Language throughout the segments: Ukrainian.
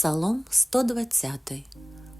Псалом 120.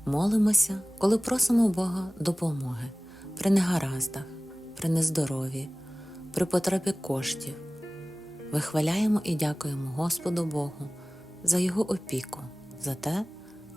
Молимося, коли просимо Бога допомоги при негараздах, при нездоров'ї, при потребі коштів. Вихваляємо і дякуємо Господу Богу за Його опіку, за те,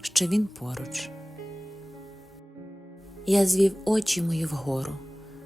що Він поруч. Я звів очі мої вгору,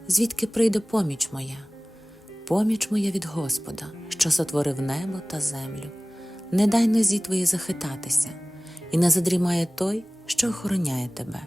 звідки прийде поміч моя, поміч моя від Господа, що сотворив небо та землю. Не дай нозі твої захитатися, і не задрімає той, що охороняє тебе.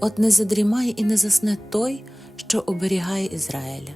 От не задрімає і не засне той, що оберігає Ізраїля.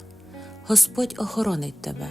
Господь охоронить тебе,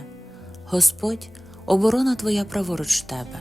Господь оборона твоя праворуч тебе,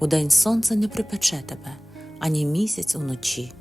удень сонце не припече тебе, ані місяць уночі.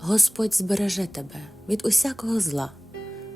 Господь збереже тебе від усякого зла,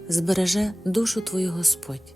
збереже душу твою Господь.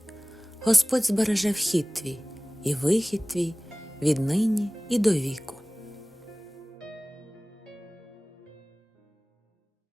Господь збереже вхід твій і вихід твій віднині і до віку.